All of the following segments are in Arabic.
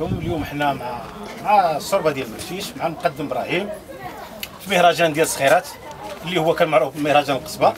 عليكم. اليوم حنا مع مع الشربه ديال المرشيش مع المقدم إبراهيم في مهرجان ديال الصخيرات اللي هو كان معروف بمهرجان القصبة.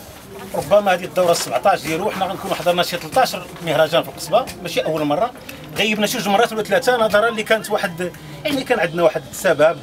ربما هذه الدورة 17 ديالو حنا غنكونوا حضرنا شي 13 مهرجان في القصبة ماشي أول مرة. غيبنا شي جوج مرات ولا ثلاثة نظرا اللي كانت واحد يعني كان عندنا واحد السبب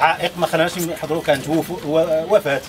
عائق ما خلاناش نحضروا كانت وفاه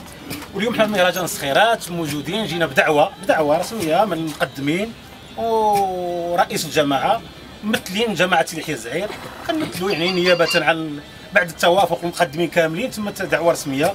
واليوم حنا مهرجان الصخيرات موجودين جينا بدعوه بدعوة رسمية من المقدمين ورئيس الجماعة. ممثلين جماعة يحيى الزعير كنمثلوا يعني نيابة عن بعد التوافق المقدمين كاملين تم دعوة رسمية.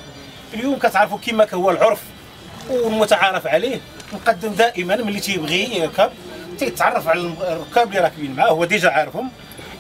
اليوم كتعرفوا كما هو العرف والمتعارف عليه نقدم دائما ملي تيبغي يركب تيتعرف على الركاب اللي راكبين معاه هو déjà عارفهم.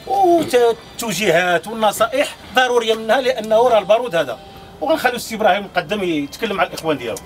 والتوجيهات والنصائح ضرورية منها لأنه راه البارود هذا. وغنخليو السي إبراهيم المقدم يتكلم على الإخوان ديالو.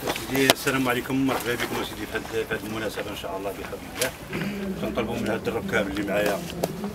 سيدي السلام عليكم. مرحبا بكم سيدي في هذه المناسبة إن شاء الله بحول الله. كنطلبوا من هاد الركاب اللي معايا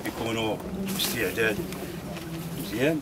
يكونوا باستعداد مزيان.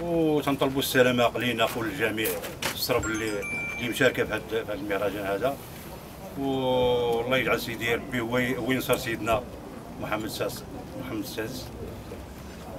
وتنطلبوا السلامة لينا وللجميع السرب اللي اللي مشاركة في هذا هذا المهرجان هذا. والله يجعل سيدي ربي هو ينصر سيدنا محمد ساس محمد السادس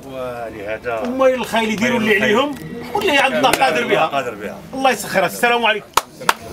ولهذا هما الخيل يديروا اللي عليهم واللي عندنا قادر بها. قادر بها. الله يسخرها. السلام عليكم.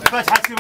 فاتحة بسم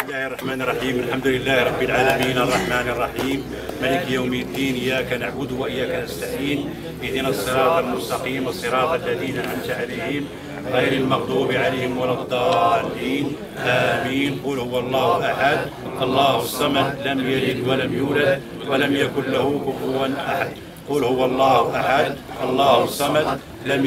الله الرحمن الرحيم. الحمد لله رب العالمين. الرحمن الرحيم. مالك يوم الدين. إياك نعبد وإياك نستعين. اهدنا الصراط المستقيم الصراط الذين أنعمت عليهم. غير المغضوب عليهم ولا الضالين. آمين. قل هو الله أحد. الله الصمد لم يلد ولم يولد ولم يكن له كفوا أحد. قل هو الله أحد. الله الصمد لم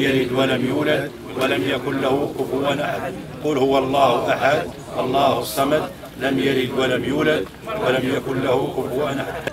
يلد ولم يولد ولم يكن له كفوا أحد. قل هو الله أحد الله الصمد لم يلد ولم يولد ولم يكن له كفوا أحد.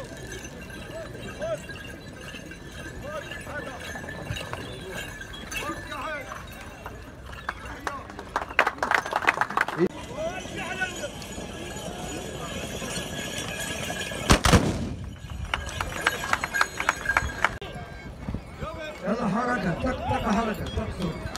يلا حركة طق طق حركة طق صوت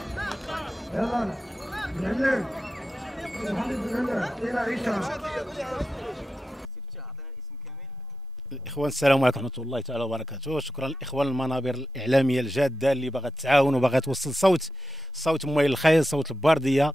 يلا بنعلم محمد بنعلم إلى عيسى الإخوان السلام عليكم ورحمة الله تعالى وبركاته. شكرا للاخوان المنابر الإعلامية الجادة اللي باغا تعاون وباغا توصل صوت صوت مويل الخير صوت الباردية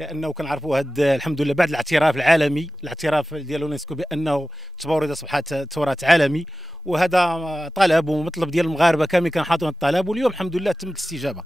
لأنه كنعرفوا هاد الحمد لله بعد الاعتراف العالمي الاعتراف ديال اليونسكو بأنه التبوريد اصبحت تراث عالمي وهذا طلب ومطلب ديال المغاربة كامل كان حاطين الطلب واليوم الحمد لله تمت الاستجابة.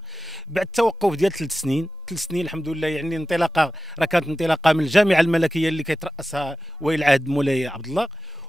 بعد التوقف ديال ثلاث سنين ثلاث سنين الحمد لله يعني انطلاقة راه كانت انطلاقة من الجامعة الملكية اللي كيترأسها ولي العهد مولاي عبد الله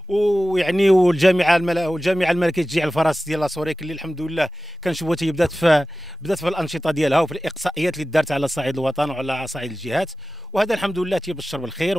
ويعني والجامعة الملا والجامعة الملكية تشجيع الفرس ديال لاسوريك اللي الحمد لله كنشوفوا هي بدات في بدات في الأنشطة ديالها وفي الإقصائيات اللي دارت على صعيد الوطن وعلى صعيد الجهات. وهذا الحمد لله تيبشر بالخير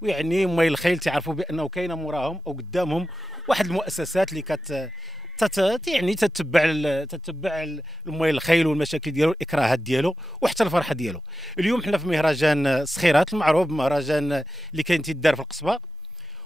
ويعني مالين الخيل تعرفوا بأنه كاينة موراهم أو قدامهم واحد المؤسسات اللي كت تت يعني تتبع ال- تتبع ال- المويه الخيل والمشاكل ديالو الإكراهات ديالو وحتى الفرحة ديالو. اليوم حنا في مهرجان صخيرات المعروف مهرجان اللي كاين تيدار في القصبة.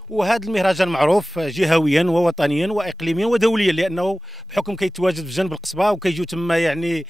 وهذا المهرجان معروف جهويا ووطنيا وإقليميا ودوليا لأنه بحكم كيتواجد في جنب القصبة وكيجيو تما يعني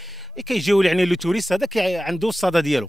كيجيو يعني les touristes هذا كي- عنده الصدى ديالو.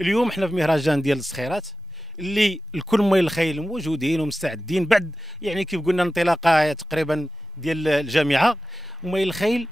اليوم حنا في مهرجان ديال الصخيرات اللي الكل مويل الخيل موجودين ومستعدين بعد يعني كيف قلنا انطلاقة تقريبا ديال الجامعة مويل الخيل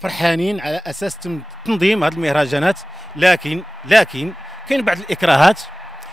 فرحانين على أساس تنظيم هذه المهرجانات. لكن لكن كاين بعض الإكراهات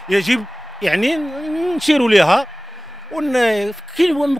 يجب يعني نشيروا لها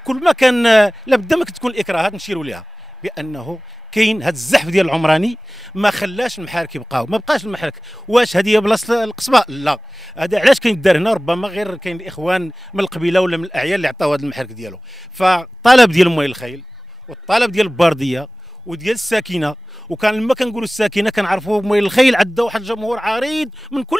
كل ما كان لابد ما تكون الاكراهات نشيروا لها بأنه كاين هذا الزحف ديال العمراني ما خلاش المحارك يبقاو. ما بقاش المحرك واش هذه بلاصة القصبة؟ لا. هذا علاش كيدار هنا؟ ربما غير كاين الإخوان من القبيلة ولا من الأعيان اللي عطاو هذا المحرك ديالو. فالطلب ديال مويه الخيل والطلب ديال الباردية وديال الساكنة. وكان لما كنقولوا الساكنة كنعرفوا الخيل عندها واحد الجمهور عريض من كل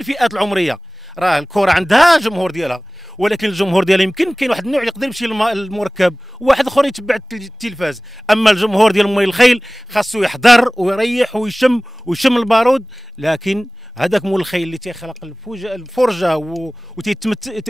الفئات العمرية. راه الكرة عندها جمهور ديالها. ولكن الجمهور ديالها يمكن كاين واحد النوع اللي يقدر يمشي للم- للمركب وواحد آخر يتبع التل- التلفاز. أما الجمهور ديال مول الخيل خاصو يحضر ويريح ويشم ويشم البارود. لكن هذاك مول الخيل اللي تيخلق الفرجة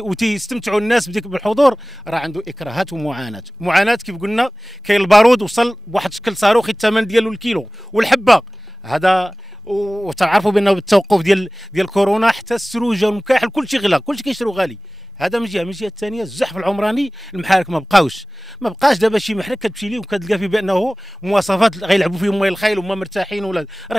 وتيستمتعوا الناس بديك بالحضور راه عنده إكراهات ومعاناة. معاناة كيف قلنا كاين البارود وصل بواحد الشكل صاروخي الثمن ديالو الكيلو والحبة. هذا وتعرفوا بأنه بالتوقف ديال ديال كورونا حتى السروجه والمكاحل كل شيء غلا كل شيء كيشرو غالي. هذا من جهه من الجهة الثانية الزحف العمراني المحارك ما بقاوش. ما بقاش دابا شي محرك كتمشي ليه وكتلقى فيه بأنه مواصفات غيلعبوا فيهم مالين الخيل وما مرتاحين ولا راه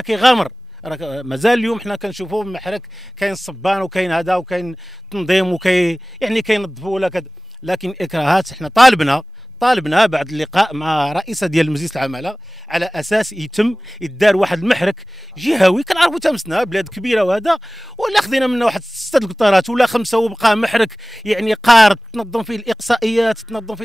كيغامر. راه مازال اليوم حنا كنشوفوا المحرك كاين صبان وكاين هذا وكاين تنظيم وكاين يعني كينظفوا ولا كد لكن الاكراهات حنا طالبنا طالبنا بعد اللقاء مع رئيسة ديال مجلس العمالة على أساس يتم يدار واحد المحرك جهوي. كنعرفوا تامسنا بلاد كبيرة وهذا. ولا خذينا منه واحد ستة القطارات ولا خمسة وبقى محرك يعني قار تنظم فيه الإقصائيات تنظم فيه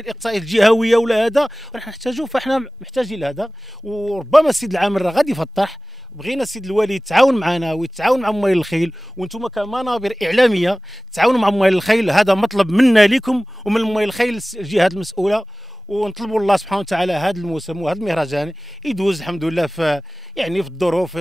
الإقصائيات الجهوية ولا هذا. ونحن نحتاجوا فإحنا محتاجين لهذا. وربما السيد العامل راه غادي يفتح بغينا السيد الوالي يتعاون معنا ويتعاون مع موالي الخيل. وأنتم كمنابر إعلامية تعاونوا مع موالي الخيل. هذا مطلب منا لكم ومن موالي الخيل الجهات المسؤولة. ونطلبوا الله سبحانه وتعالى هذا الموسم وهذا المهرجان يدوز الحمد لله في يعني في الظروف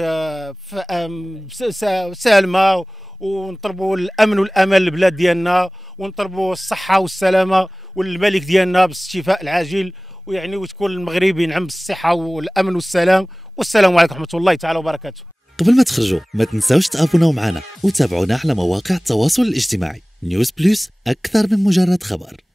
سالمة ونطلبوا الأمن والأمان للبلاد ديالنا ونطلبوا الصحة والسلامة والملك ديالنا بالشفاء العاجل ويعني وتكون المغرب ينعم بالصحة والأمن والسلام والسلام عليكم ورحمة الله تعالى وبركاته. قبل ما تخرجوا ما تنساوش تابوناو معنا وتابعونا على مواقع التواصل الاجتماعي. نيوز بلوس أكثر من مجرد خبر.